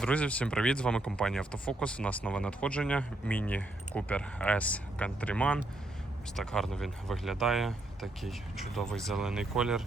Друзі, всім привіт! З вами компанія Автофокус. У нас нове надходження. Міні Cooper S Countryman. Ось так гарно він виглядає. Такий чудовий зелений колір.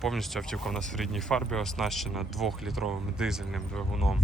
Повністю автівка у нас в рідній фарбі, оснащена 2-літровим дизельним двигуном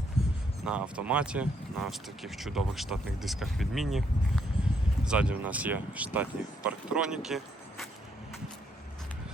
на автоматі, на ось таких чудових штатних дисках від Міні. Ззаді у нас є штатні парктроніки.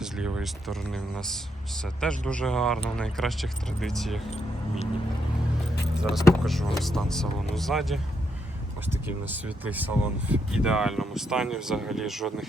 З лівої сторони у нас все теж дуже гарно, в найкращих традиціях. Зараз покажу вам стан салону ззаді. Ось такий у нас світлий салон в ідеальному стані, взагалі жодних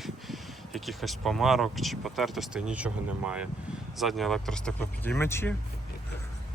якихось помарок чи потертостей, нічого немає. Задні електростеклопідіймачі.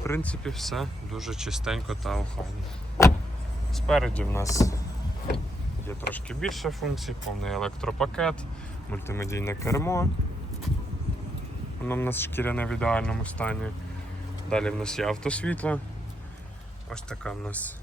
В принципі, все дуже чистенько та охайно. Спереді в нас є трошки більше функцій, повний електропакет, мультимедійне кермо. Воно в нас шкіряне в ідеальному стані. Далі в нас є автосвітло. Ось така в нас.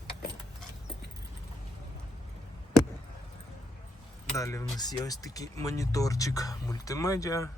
Далі в нас є ось такий моніторчик мультимедіа,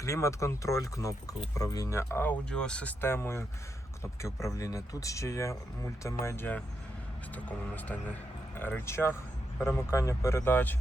клімат-контроль, кнопка управління аудіосистемою, кнопки управління тут ще є мультимедіа. В такому у нас там є рычаг перемикання передач,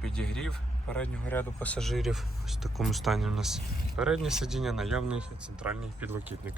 підігрів переднього ряду пасажирів. Ось в такому стані у нас переднє сидіння, наявний центральний підлокітник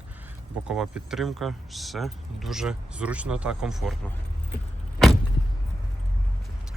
бокова підтримка, все дуже зручно та комфортно.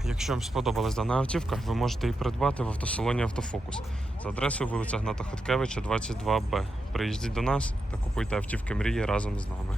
Якщо вам сподобалась дана автівка, ви можете її придбати в автосалоні Автофокус за адресою вулиця Гната Хоткевича, 22Б. Приїздіть до нас та купуйте автівки мрії разом з нами.